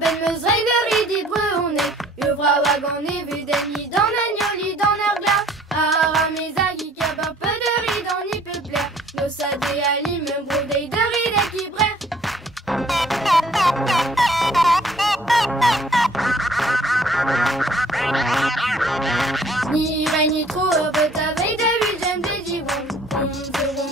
urbaine, Meuse, Réglerie d'Ibreux, on est Yuvra, Wagoné, Vudeli, dans Agnoli, dans Nergla, Aramis, Agui, Cabin, peu de riz, dans Nipple, Nos Sadé, Ali, me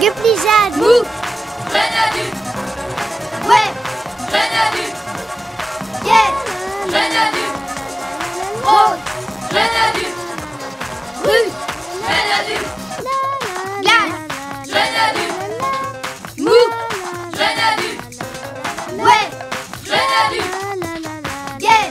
Guplijade Mou Renadu Ouais Renadu Yeah Renadu Rose Renadu Rue Renadu Mou Ouais Renadu Yeah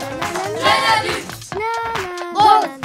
Renadu Rose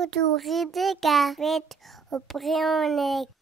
tout, des tout, tout, tout,